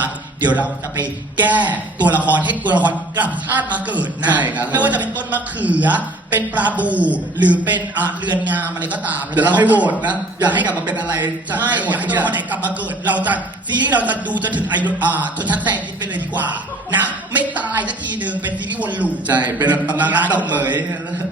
รั้ง เดี๋ยวเราจะไปแก้ตัวละครให้ตัวละครกลับชาติมาเกิดนะใช่ครับไม่ว่าจะเป็นต้นมะเขือ เป็นปลาบู หรือเป็นอะเรือนงามอะไรก็ตามเดี๋ยวเราให้โหวตนะอยากให้กลับมาเป็นอะไรจัดใช่ให้หมอดยากให้ทุกตัวอย่างละครไหนกลับมาเกิด เราจะซีรีส์เราจะดูจนถึงอายุอ่าจนชั้นแซนทิศไปเลยดีกว่า นะ ไม่ตายสักทีหนึ่งเป็นซีรีส์วนลูป ใช่ เป็นตำนานรักดอกเหมย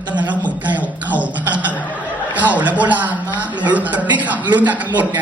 ตำนานรักเหมือนเก่าเก่ามากเก่าและโบราณมากเลยแต่นี่ขับรู้จักกันหมดไง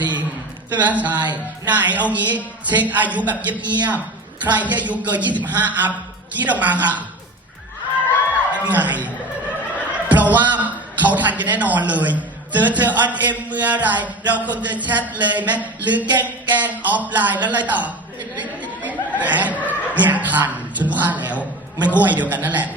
จริงใช่ไหมใช่ไหนเอางี้ เช็คอายุแบบเงียบๆใครที่อายุเกิน 25 อัพกรีดออกมาค่ะยังไงเพราะว่าเขาทันกันแน่นอนเลย เจอเธอออนเอ็มเมื่อไหรเราคงจะแชทเลยไหมหรือแกล้งแกล้งออฟไลน์แล้วอะไรต่อแหมเนี่ยทันฉันว่าแล้ว มันก็วัยเดียวกันนั่นแหละ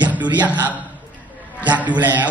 อยากดูหรือยังครับ อยากดูแล้ว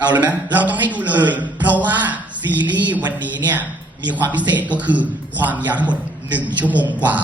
เอาเลยไหมเราต้องให้ดูเลย เพราะว่าซีรีส์วันนี้เนี่ย มีความพิเศษก็คือความยาวทั้งหมด 1 ชั่วโมงกว่า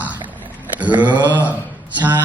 เออ ใช่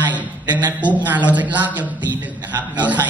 ดังนั้นปุ๊บงานเราจะลากยาวถึงตีหนึ่งนะครับครัมีบใคร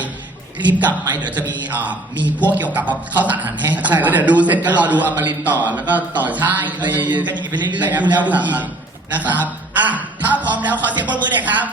รีบกลับไหมเดี๋ยวจะมีอ่ามีพวกเกี่ยวกับข้าวสารอาหารแห้งใช่แล้วเดี๋ยวดูเสร็จก็รอดูอมรินทร์ต่อแล้วก็ต่อใช่ในเราจะดูกันอีกไปเรื่อยในๆแอปดูแล้วดูต่างอีกนะครับอะถ้าพร้อมแล้วขอเสียงปรบมือหน่อยครับ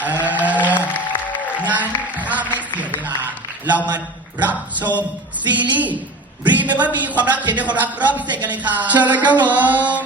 เอองั้นถ้าไม่เสียเวลา เรามารับชมซีรีส์ รีเมมเบอร์มีความรักเขียนด้วยความรักรอบพิเศษกันเลยครับเชิญเลยครับผม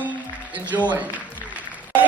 enjoy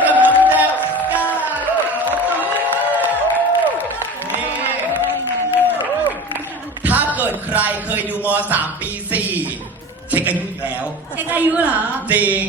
กับน้องแดวสกานี่ถ้าเกิดใครเคยดูม .3 ปี 4 เช็คอายุอีกแล้ว เช็คอายุเหรอ จริง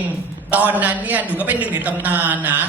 ตอนนั้นเนี่ยหนูก็เป็นหนึ่งในตำนานนะ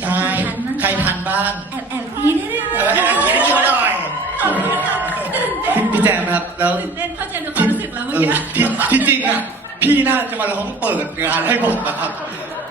ใช่ทันมั้ยใครทันบ้าง แอบแอบฟีดได้ไหมเออแอบคิดให้เขาหน่อยขอบคุณค่ะตื่นเต้นพี่พี่แจมครับ แล้วตื่นเต้นเข้าใจในความรู้สึก แล้วเมื่อเอกี้อที่ที่จริงอะพี่น่าจะมาร้องเปิดงานให้ผมนะครับ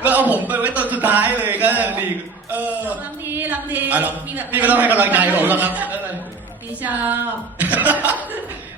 แล้วเอาผมไปไว้ตอนสุดท้ายเลยก็ยังดี เออลองดีลองดีอะลอง มีแบบพี่ไม่ต้องให้กำลังใจผมหรอกครับ พี่ชอบ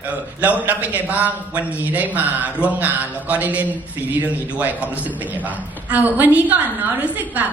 เออแล้วแล้วเป็นไงบ้างวันนี้ได้มาร่วมงานแล้วก็ได้เล่นซีรีส์เรื่องนี้ด้วยความรู้สึกเป็นไงบ้าง เอาวันนี้ก่อนเนาะรู้สึกแบบ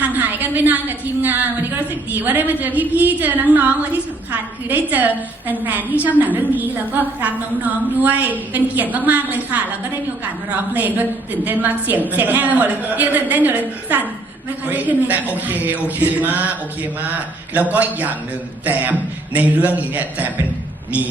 ห่างหายกันไปนานกับทีมงาน วันนี้ก็รู้สึกดีว่าได้มาเจอพี่ๆ เจอน้องๆ และที่สำคัญคือได้เจอแฟนๆ ที่ชอบหนังเรื่องนี้ แล้วก็รักน้องๆ ด้วย เป็นเกียรติมากๆ เลยค่ะ แล้วก็ได้มีโอกาสมาร้องเพลงด้วย ตื่นเต้นมาก เสียงเสียงแห้งไปหมดเลยยังตื่นเต้นอยู่เลย สั่นไม่ค่อยเฮ้ยได้ขึ้นเวทีแต่โอเค โอเคมาก โอเคมาก แล้วก็อีกอย่างหนึ่งแจมในเรื่องนี้เนี่ยแจมเป็นมี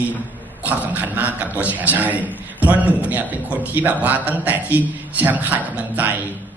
ความสำคัญมากกับตัวแชมป์ใช่ เพราะหนูเนี่ยเป็นคนที่แบบว่าตั้งแต่ที่แชมป์ขาดกำลังใจ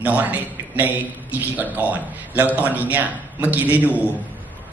เนาะใน ในอีพีก่อนๆ แล้วตอนนี้เนี่ยเมื่อกี้ได้ดู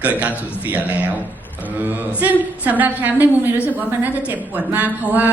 เกิดการสูญเสียแล้ว เออ ซึ่งสำหรับแชมป์ในมุมนี้รู้สึกว่ามันน่าจะเจ็บปวดมาก เพราะว่า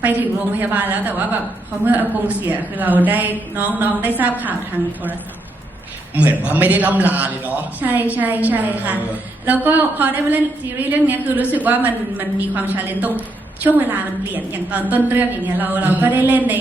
ไปถึงโรงพยาบาลแล้วแต่ว่าแบบพอเมื่ออากงเสียคือเราได้น้องๆได้ทราบข่าวทางโทรศัพท์ เหมือนว่าไม่ได้ล่ำลาเลยเนาะ ใช่ใช่ใช่ค่ะ เออ แล้วก็พอได้มาเล่นซีรีส์เรื่องเนี้ยคือรู้สึกว่ามันมันมีความชาเลนจ์ตรง ช่วงเวลามันเปลี่ยนอย่างตอนต้นเรื่องอย่างเงี้ยเราเราก็ได้เล่นใน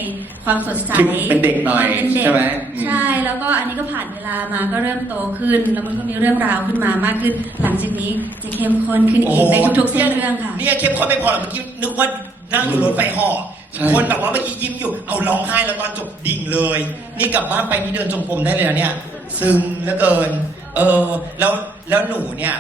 ความสดใสที่เป็นเด็กหน่อยความเป็นเด็กใช่ไหมอืม ใช่แล้วก็อันนี้ก็ผ่านเวลามาก็เริ่มโตขึ้น แล้วมันก็มีเรื่องราวขึ้นมามากขึ้น หลังจากนี้จะเข้มข้นขึ้นอีกในทุกๆเส้นเรื่องค่ะ เนี่ยเข้มข้นไม่พอหรอกเมื่อกี้นึกว่านั่งอยู่รถไฟเหอใช่ คนแบบว่าเมื่อกี้ยิ้มอยู่เอาร้องไห้แล้วตอนจบดิ่งเลย นี่กลับบ้านไปนี่เดินจงกรมได้เลยนะเนี่ยซึมเหลือเกิน เออ แล้วแล้วหนูเนี่ย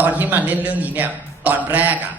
ตอนที่มาเล่นเรื่องนี้เนี่ย ตอนแรกอะ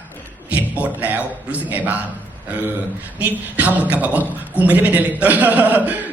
เห็นบทแล้วรู้สึกไงบ้าง เออ นี่ทำเหมือนกับแบบว่ากูไม่ได้เป็นดีเลกเตอร์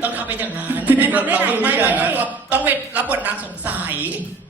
ต้องทำเป็นอย่างนั้นที่จริงเราเราก็รู้ไม่อย่างไม่นั้นไม่ต้องเป็นรับบทนางสงสัย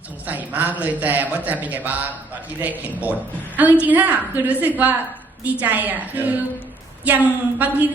สงสัยมากเลยแจมว่าแจมเป็นไงบ้าง ตอนที่ได้เห็นบท เอาจริงๆถ้าถามคือรู้สึกว่าดีใจอะ คืออย่างบางที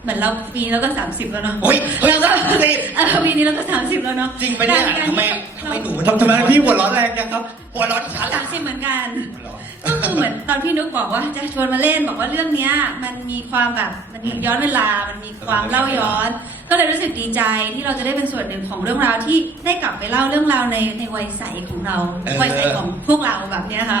เหมือนเราปีนี้เราก็ 30 แล้วเนาะโอ้ยเฮ้ยแล้วก็สิบ เออปีนี้เราก็ 30 แล้วเนาะจริงปะเนี่ยการทำไมที่ทำไมหนูทำทำไมพี่หัวเร้อนแรงจังครับ หัวเร้อนฉันสามสิบเหมือนกัน หัวร้อน ก็คือเหมือนตอนพี่นุกบอกว่าจะชวนมาเล่นบอกว่าเรื่องเนี้ย มันมีความแบบมันย้อนเวลา มันมีความเล่าย้อน ก็เลยรู้สึกดีใจที่เราจะได้เป็นส่วนหนึ่งของเรื่องราวที่ได้กลับไปเล่าเรื่องราวในในวัยใสของเราเออ วัยใสของพวกเราแบบเนี้ยค่ะ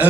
เอ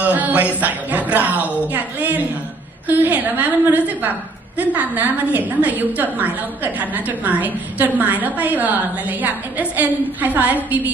อวัยใสของพวกเรา อยากเล่น ใช่ไหมคะ คือเห็นแล้วไหมมันมันรู้สึกแบบ ตื้นตันนะ มันเห็นตั้งแต่ยุคจดหมายเราก็เกิดทันนะจดหมาย จดหมายแล้วไปเอ่อหลายๆอย่าง MSN High Five BB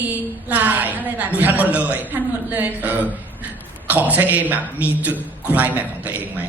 ใช่ Line อะไรแบบดูนี้ทันหมดเลยทันหมดเลยเออของเชเอมอะมีจุดคลายแม็กของตัวเองไหม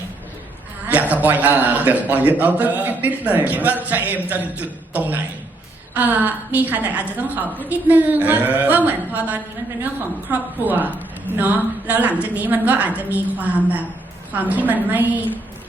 อยากสปอยอ่าเดี๋ยวสปอยเยอะเอาสักนิดๆหน่อยคิดว่าเชเอมจะถึงจุดตรงไหนเอ่อมีค่ะแต่อาจจะต้องขอพูดนิดนึงว่าเออว่าเหมือนพอตอนนี้มันเป็นเรื่องของครอบครัวเนาะแล้วหลังจากนี้มันก็อาจจะมีความแบบความที่มันไม่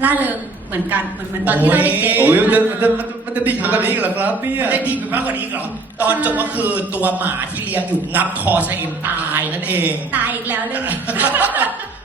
ล่าเริงเหมือนกันเหมือนเหมือนตอนที่เราเด็กๆ โอ้ยมันจะมันจะมันจะมันจะดิ่งไปกว่านี้อีกเหรอครับเนี่ยได้ดีไปมากกว่านี้อีกเหรอ ตอนจบก็คือตัวหมาที่เลี้ยงอยู่งับคอเชเอมตายนั่นเอง ตายอีกแล้วเรื่องนี้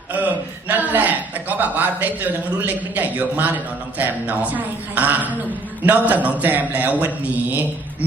เออ นั่นแหละ แต่ก็แบบว่าได้เจอทั้งรุ่นเล็กรุ่นใหญ่เยอะมากเลยเนาะน้องแจมเนาะใช่ค่ะอะสนุกมากนอกจากน้องแจมแล้ววันนี้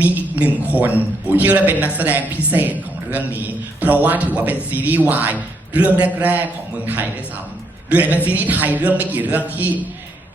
มีอีกหนึ่งคนที่เราเป็นนักแสดงพิเศษของเรื่องนี้ เพราะว่าถือว่าเป็นซีรีส์วายเรื่องแรก ๆ ของเมืองไทยด้วยซ้ำ หรือเป็นซีรีส์ไทยเรื่องไม่กี่เรื่องที่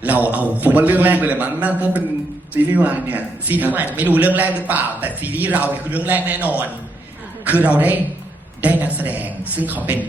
เราเอาคผมนว่าเรื่องแรกเลยแหละมั้งน่าถ้าเป็นซีรีส์วายเนี่ยซีรีส์วายไม่รู้เรื่องแรกหรือเปล่า แต่ซีรีส์เราเนี่ยคือเรื่องแรกแน่นอน คือเราได้ได้นักแสดง ซึ่งเขาเป็น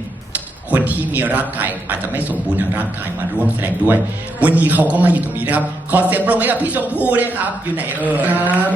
คนที่มีร่างกายอาจจะไม่สมบูรณ์ทางร่างกายมาร่วมแสดงด้วย วันนี้เขาก็มาอยู่ตรงนี้นะครับ ขอเสียงปรบมือให้กับพี่ชมพู่ด้วยครับ อยู่ไหนเอ่ยครับ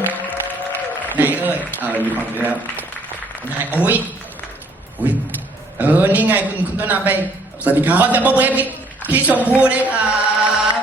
ไหนเอ่ยเอาอยู่ฝั่งนี้ครับ ไหนโอ้ย อุ้ยเออ นี่ไงคุณคุณต้นน้ำไป สวัสดีครับ ขอเสียงปรบมือให้พี่พี่ชมพู่ด้วยครับ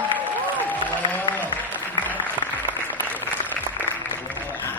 เอออ่า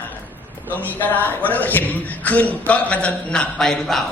ตรงนี้ก็ได้ว่าถ้าเกิดเข็มขึ้นก็มันจะหนักไปหรือเปล่า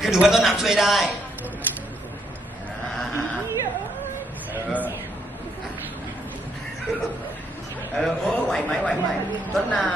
คือดูว่าต้นน้ำช่วยได้อ่าเออเออโอ้ไหวไหมไหวไหมต้นน้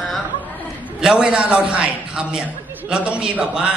ำแล้วเวลาเราถ่ายทำเนี่ย เราต้องมีแบบว่า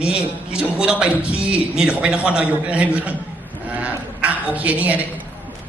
นี่พี่ชมพู่ต้องไปทุกที่ นี่เดี๋ยวเขาไปนครนายกให้ดูอ่าอะโอเคนี่ไงเนี่ย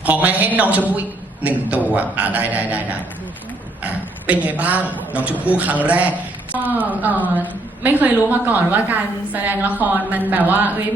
ขอมาให้น้องชมพู่อีกหนึ่งตัว อะได้ได้ได้ได้อะเป็นไงบ้างน้องชมพู่ครั้งแรก ก็เออไม่เคยรู้มาก่อนว่าการแสดงละครมันแบบว่า เอ้ย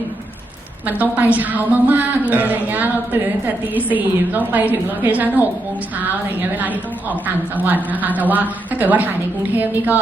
มันต้องไปเช้ามากๆเลเอยอออะไรเงี้ยเราตื่นตั้งแต่ตีสี่ต้องไปถึงโลเคชั่นหกโมงเช้าอะไรเงี้ยเวลาที่ต้องออกต่างจังหวัดนะคะ แต่ว่าถ้าเกิดว่าถ่ายในกรุงเทพนี่ก็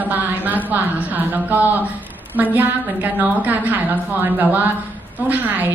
สบายๆมากกว่าค่ะ แล้วก็ มันยากเหมือนกันเนาะการถ่ายละครแบบว่าต้องถ่าย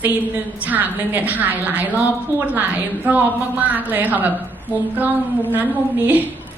ซีนหนึ่งฉากหนึ่งเนี่ยถ่ายหลายรอบพูดหลายรอบมากๆเลยค่ะแบบมุมกล้องมุมนั้นมุมนี้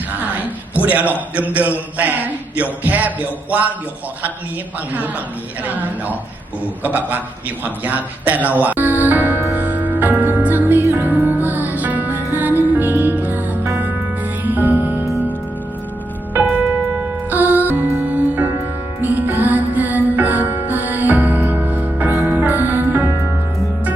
ใช่ พูดเดี๋ยวหรอกเดิมๆ แต่ใช่เดี๋ยวแคบเดี๋ยวกว้างเดี๋ยวขอคัดนี้ฝั่งนู้นค่ะฝั่งนี้อะไรอย่างค่ะเงี้ยเนาะอูก็แบบว่ามีความยากแต่เราอะ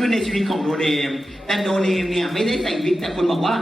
ขึ้นในชีวิตของโนเนม แต่โนเนมเนี่ยไม่ได้ใส่งวิกแต่คนบอกว่า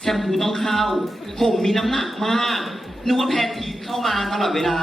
แชมพูต้องเข้า ผมมีน้ำหนักมากนึกว่าแพนทีเข้ามาตลอดเวลา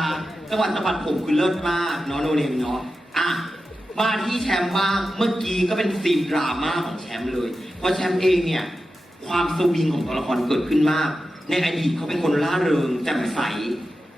จังหวัดสะบัดผมคือเลิศมากเนาะโนเนมเนาะอะมาที่แชมป์บ้างเมื่อกี้ก็เป็นซีนดราม่าของแชมป์เลย เพราะแชมป์เองเนี่ยความสวิงของตัวละครเกิดขึ้นมาก ในอดีตเขาเป็นคนล่าเริงแจ่มใส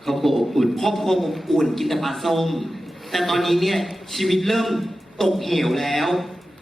ครอบครัวอบอุ่นครอบครัวอบอุ่นกินแต่ปลาส้ม แต่ตอนนี้เนี่ยชีวิตเริ่มตกเหวแล้ว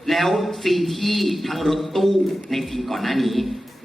แล้วซีนที่ทั้งรถตู้ในซีนก่อนหน้านี้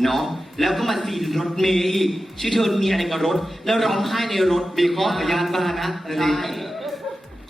เนาะแล้วก็มาซีนรถเมย์อีกชื่อเธอมีอะไรกับรถ แล้วร้องไห้ในรถมีข้อพยานบ้างนะเออดีใช่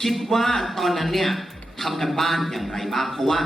คิดว่าตอนนั้นเนี่ยทำกันบ้านอย่างไรบ้าง เพราะว่า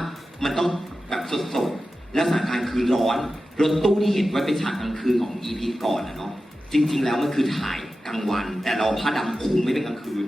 มันต้องแบบสดๆ แล้วสถานการณ์คือร้อน รถตู้ที่เห็นไว้เป็นฉากกลางคืนของ EP ก่อนนะเนาะจริง ๆ แล้วมันคือถ่ายกลางวัน แต่เราผ้าดำคลุมไม่เป็นกลางคืน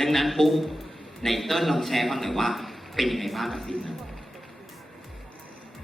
ดังนั้นปุ๊บในเติ้ลลองแชร์ฟังหน่อยว่า เป็นยังไงบ้างกับซีนนั้นๆ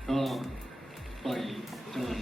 ก็ปล่อยจอย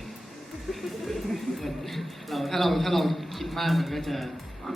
เราถ้าเราถ้าเราคิดมากมันก็จะ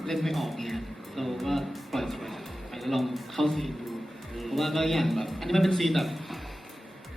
เล่นไม่ออกเนี่ยเราก็ปล่อยสบายไปเรื่ลองเข้าซีนดู เพราะว่าก็อย่างแบบ อันนี้มันเป็นซีนแบบ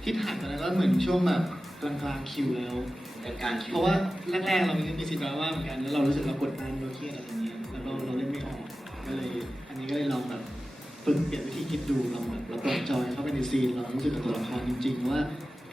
ที่ถ่ายตอนนั้นก็เหมือนช่วงแบบกลางกลางๆคิวแล้ว เป็นการคิดเพราะว่าแรกๆเรามีมีซีนดราม่าเหมือนกันแล้วเรารู้สึกเรากดดันเราเครียดอะไรอย่างเงี้ยแล้วเราเราเล่นไม่ออกก็เลย อันนี้ก็เลยลองแบบฝึกเปลี่ยนวิธีคิดดูลองแบบเราปล่อยจอยเข้าไปในซีนเรารู้สึกกับตัวละครจริงๆว่า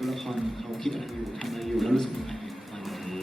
ตัวละครเขาคิดอะไรอยู่ทำอะไรอยู่แล้วรู้สึกยังไงประมาณนั้นอื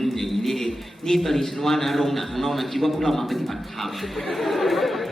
มอย่างนี้นี่เองนี่ตอนนี้ฉันว่านะโรงหนังข้างนอกนะคิดว่าพวกเรามาปฏิบัติธรรม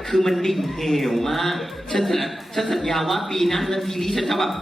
คือมันดิ่งเหวมากฉันสัญฉันสัญญาว่าปีนั้นนาทีนี้ฉันจะแบบ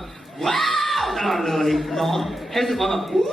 ว้าวตลอดเลยเนาะให้รู้สึกว่าแบบวู้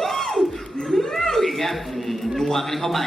วู้อย่างเงี้ยอืมนัวกันเข้าไป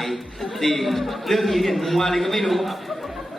จริงเรื่องนี้เนี่ยนัวอะไรก็ไม่รู้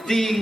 จริง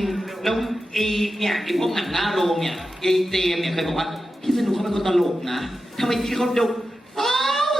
แล้วเอเนี่ยไอพวกหนังหน้าโรงเนี่ยเอเจมเนี่ยเคยบอกว่าพี่สนุกเขาเป็นคนตลกนะ ทำไมที่เขาดุเศร้า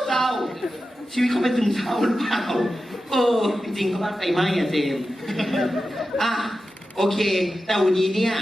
เศร้าชีวิตเขาเป็นซึมเศร้าหรือเปล่าเออ จริงๆเขาบ้านไฟไหม้อะเจมส์อะโอเค แต่วันนี้เนี่ย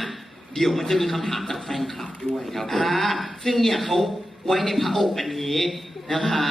เดี๋ยวมันจะมีคำถามจากแฟนคลับด้วยครับผมอ่าซึ่งเนี่ยเขาไว้ในพระอกอันนี้นะคะ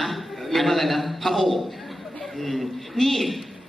เรียกว่าอะไรนะ พระอก อืมนี่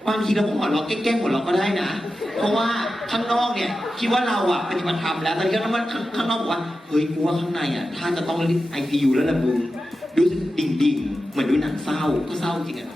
บางทีเราก็หัวเราะแกล้งหัวเราะก็ได้นะ เพราะว่าข้างนอกเนี่ยคิดว่าเราอะปฏิบัติธรรมแล้วตอนนี้ก็ต้องว่าข้างข้างนอกบอกว่าเฮ้ยกูว่าข้างในอะถ้าจะต้องรีบไอซียูแล้วละมึงรู้สึกดิ่งๆเหมือนดูหนังเศร้าก็เศร้าจริงอะ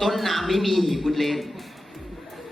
ต้นน้ำไม่มีบุญเล่น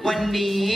วันนี้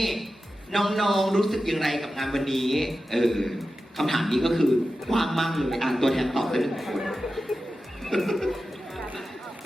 น้องๆรู้สึกอย่างไรกับงานวันนี้ เออคำถามนี้ก็คือกว้างมากเลยอ่านตัวแทนตอบได้หนึ่งคน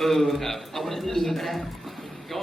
เออครับ เอาคนนี้ก็ได้ ก็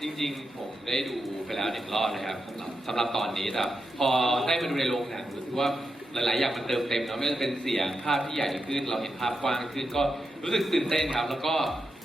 จริงๆ ผมได้ดูไปแล้วหนึ่งรอบนะครับสำหรับสำหรับตอนนี้แต่พอได้มาดูในโรงหนังรู้สึกว่าหลายๆ อย่างมันเติมเต็มเนาะไม่ว่าจะเป็นเสียงภาพที่ใหญ่ขึ้น เราเห็นภาพกว้างขึ้น ก็รู้สึกตื่นเต้นครับ แล้วก็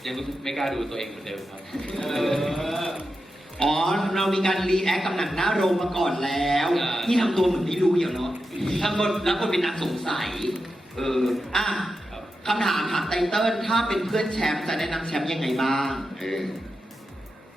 ยังรู้สึกไม่กล้าดูตัวเองเหมือนเดิมครับ อ๋อ เรามีการรีแอคกับหนังหน้าโรงมาก่อนแล้ว อ่า ที่ทำตัวเหมือนไม่รู้อย่างเนาะทำบทแล้วคนเป็นนักสงสัย เออ อะ ไตเติ้ลถ้าเป็นเพื่อนแชมป์จะแนะนำแชมป์ยังไงบ้าง เออ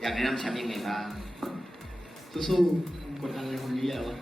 อยากแนะนำแชมป์ยังไงบ้าง สู้ๆกดดันอะไรคนนี้แล้วอะ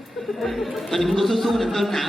ตอนนี้มึงก็สู้ๆนะเติ้ลนะ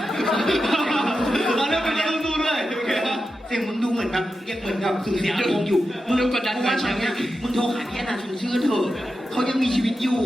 ตอนนี้เป็นยังสู้ด้วยโอเคครับเสียงมึงดูเหมือนแบบเรียกเหมือนกับสูญเสียอารมณ์อยู่ มึงดูกดดันกว่าแชมป์เนี่ยมึงโทรหาพี่อนาชมชื่อเถอะเขายังมีชีวิตอยู่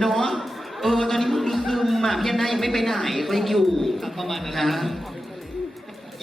เนาะ เออ ตอนนี้มึงดูซึมอะพี่อนายังไม่ไปไหนเขายังอยู่ ครับประมาณนั้นนะ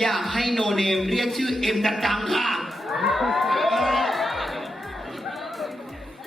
อยากให้โนเนมเรียกชื่อเอ็มดังๆค่ะ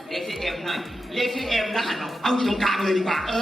เรียกชื่อเอ็มหน่อย เรียกชื่อเอ็มแล้วหันออกเอาอยู่ตรงกลางเลยดีกว่า เอ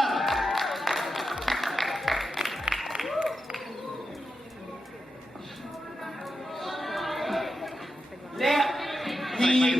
อ เรียกนี่นี่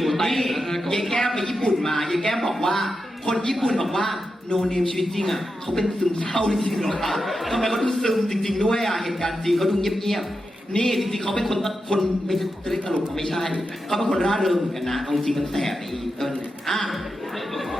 ยายแก้มไปญี่ปุ่นมายายแก้มบอกว่า คนญี่ปุ่นบอกว่า โนเนมชีวิตจริงอะเขาเป็นซึมเศร้าจริงๆหรอคะทำไมเขาดูซึมจริง ๆ ด้วยอะเหตุการณ์จริงเขาดูเงียบๆนี่จริงๆเขาเป็นคนคนไม่ใช่จะเรียกตลกก็ไม่ใช่เขาเป็นคนร่าเริงเหมือนกันนะเอาจริงมันแสบในอีเติ้ลเนี่ยอะ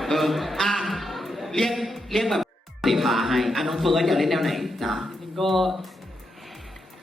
เอออะเรียกเรียกแบบเสพาให้อะน้องเฟิร์สอยากเล่นแนวไหนจ๊ะจริงก็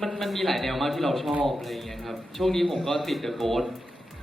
มันมันมีหลายแนวมากที่เราชอบอะไรอย่างเงี้ยครับ ช่วงนี้ผมก็ติดเดอะโกส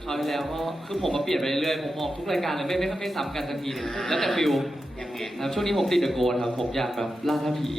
คราวที่แล้วก็คือผมมาเปลี่ยนไปเรื่อยๆผมออกทุกรายการเลยไม่ไม่ไม่ซ้ำกันสักทีหนึงแล้วแต่ฟิลยังไงนะครับช่วงนี้ผมติดเดอะโกสครับผมอยากแบบล่าท้าผี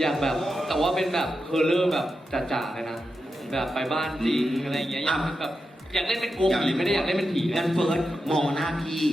อยากแบบ แต่ว่าเป็นแบบเฮอร์เลอร์แบบจ๋าๆเลยนะแบบไปบ้านจริงอะไรอย่างเงี้ยอยากเป็นแบบอยากเล่นเป็นกลัวผีไม่ได้อยากเล่นเป็นผีงั้นะนเฟิร์สมองหน้าพี่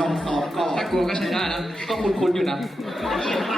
ลองซ้อมก่อนถ้ากลัวก็ใช้ได้นะก็คุ้นๆอยู่นะเขียนไป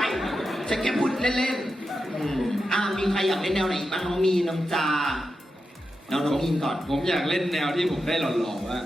จะแค่พูดเล่นๆอืมอ่ามีใครอยากเล่นแนวไหนอีกบ้างน้องมีนน้องจา น้องน้องมีนก่อน ผมอยากเล่นแนวที่ผมได้หล่อๆว่า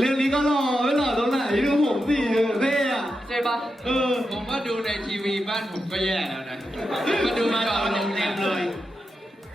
เรื่องนี้ก็หล่อไม่หล่อตรงไหนดูผมสิเท่อะใช่ปะเออ ผมว่าดูในทีวีบ้านผมก็แย่แล้วนะมาดูมาจอเต็มๆเลย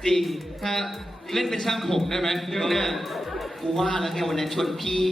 จริง ถ้าเล่นเป็นช่างผมได้ไหมเรื่องเนี้ยกูว่าแล้วไงวันนั้นชวนพี่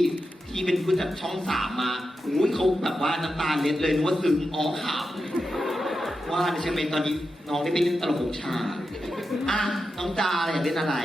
ที่เป็นผู้จัดช่องสามมาอุ้ยเขาแบบว่าน้ำตาเล็ดเลยนึกว่าซึ้งอ๋อขำว่าใช่ไหมตอนนี้น้องได้ไปเล่นตลกหงชาอะ น้องจาอยากเล่นอะไร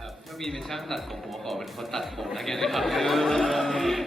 ครับถ้ามีเป็นช่างตัดผมผมขอเป็นคนตัดผมแล้วกันนะครับ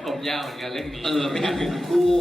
ผมยาวเหมือนกันเรื่องนี้เออเป็นการผมคู่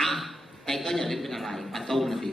อะไตเติ้ลอยากเล่นเป็นอะไรปาโต้นะสิ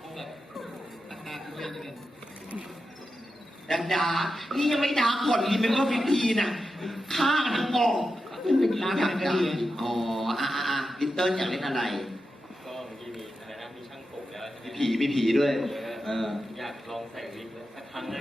เอาแบบตักๆเล่นกันดักดานี่ยังไม่ดาร์กก่อนรีเมมเบอร์ฟิฟทีน่ะฆ่ากันทั้งกองเป็นดาร์กดักดาอ๋ออะอะอะลิตเติ้ลอยากเล่นอะไร ผีมีผีด้วย เออ อยากลองใส่วิกแล้วสักครั้งเลย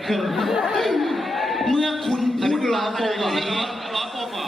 เมื่อคุณอันพูนี้ดคือล้อโกงเหรอขนาดนี้ ล้อปมเหรอ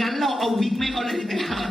งั้นเราเอาวิกไม่เขาเลยดีไหมครับ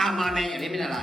อะมาแมนอยากเล่นเป็นอะไร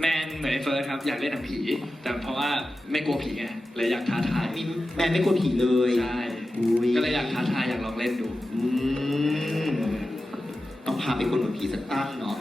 แมนเหมือนไอ้เฟิร์สครับ อยากเล่นหนังผี แต่เพราะว่าไม่กลัวผีไงเลยอยากท้าทายมีแมนไม่กลัวผีเลยใช่อุ้ยก็เลยอยากท้าทายอยากลองเล่นดู อืมต้องพาไปคนกับผีสักตั้งเนาะ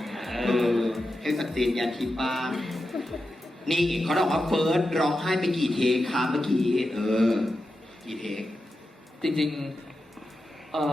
เออให้สักเจนยาทิพย์บ้าง นี่เขาบอกว่าเฟิร์สร้องไห้ไปกี่เทคครับเมื่อกี้ เออ กี่เทค จริงๆเอ่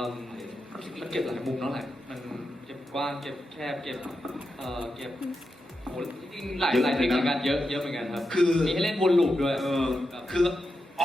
อมันเก็บหลายมุมเนาะแหละ มันเก็บกว้าง เก็บแคบ เก็บ เอ่อ เก็บโหจริงๆหลายเยอะหลายเทคเหมืเหอนกันมือนกันเยอะเยอะเหมือนกันครับ คือ มีให้เล่นวนลูปด้วย เออ คือ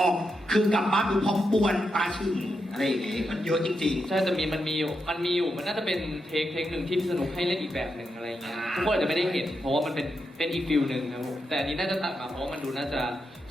ออก คือกลับบ้านคือพร้อมปวนตาชึงอะไรอย่างงี้มันเยอะจริง ใช่แต่มีมันมีอยู่มันมีอยู่มันน่าจะเป็นเทคเทคหนึ่งที่สนุกให้เล่นอีกแบบหนึ่งอะไรเงี้ยทุกคนอาจจะไม่ได้เห็น เพราะว่ามันเป็นเป็นอีกฟิลหนึ่งครับผมแต่อันนี้น่าจะตัดมาเพราะว่ามันดูน่าจะ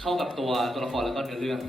เข้ากับตัวตัวละครแล้วก็เนื้อเรื่อง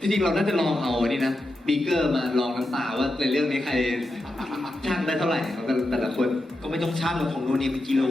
จริงๆเราน่าจะลองเอาอันนี้นะบีเกอร์มาลองน้ำตาว่าในเรื่องนี้ใครช่างได้เท่าไหร่ของแต่ละคน ๆ ก็ไม่ต้องช่างหรอกของโนเนมเป็นกิโล